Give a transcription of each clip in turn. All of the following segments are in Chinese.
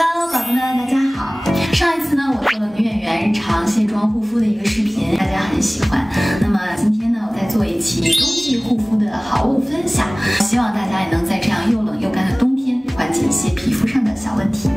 Hello，宝宝们，大家好。上一次呢，我做了女演员日常卸妆护肤的一个视频，大家很喜欢。那么今天呢，我再做一期冬季护肤的好物分享，希望大家也能在这样又冷又干的冬天缓解一些皮肤上的小问题。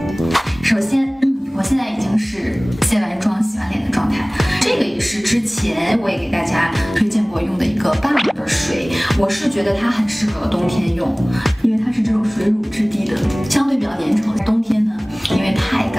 首先，我现在已经是卸完妆、洗完脸的状态。这个也是之前我也给大家推荐过用的一个 bam 的水，我是觉得它很适合冬天用，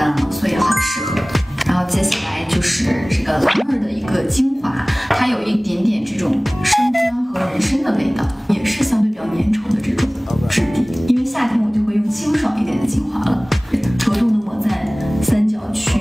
为太干了，所以很适合。然后接下来就是这个兰蔻的一个精华，它有一点点这种生姜和人参的味道，也是相对比较粘稠的这种质地。因为夏天我就会用清爽一点的精华了，着重的抹在三角区，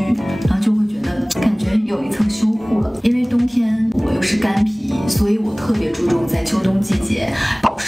然后就会觉得感觉有一层修护了。因为冬天我又是干皮，所以我特别注重在秋冬季节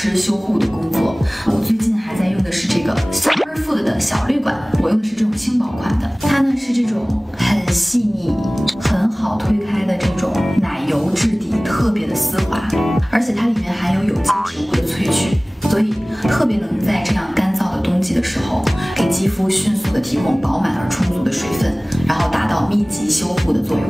保湿修护的工作。我最近还在用的是这个 Superfood 的小绿管，我用的是这种轻薄款的，它呢是这种很细腻、很好推开的这种奶油质地，特别的丝滑，而且它里面含有有机植物的萃取，所以特别能在这样干燥的冬季的时候，给肌肤迅速的提供饱满而充足的水分，然后达到密集修护的作用。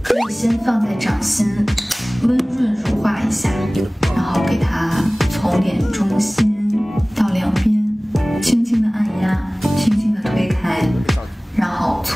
可以先放在掌心，温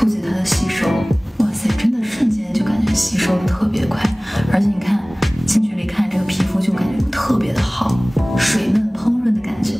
促进它的吸收。哇塞，真的瞬间就感觉吸收的特别快，而且你看近距离看这个皮肤就感觉特别的好，水嫩烹润的感觉。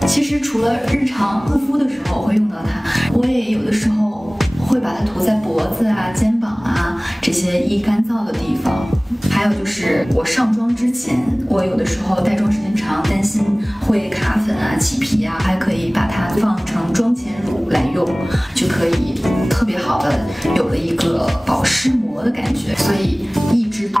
其实除了日常护肤的时候会用到它，我也有的时候会把它涂在脖子啊、肩膀啊这些易干燥的地方。还有就是我上妆之前，我有的时候带妆时间长，担心会卡粉啊、起皮啊，还可以把它放成妆前乳来用，就可以特别好的有了一个保湿膜的感觉，所以一支多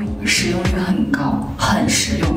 用，使用率很高，很实用。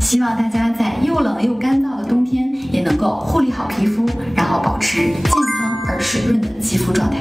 希望大家在又冷又干燥的冬天也能够护理好皮肤，然后保持健康而水润的肌肤状态。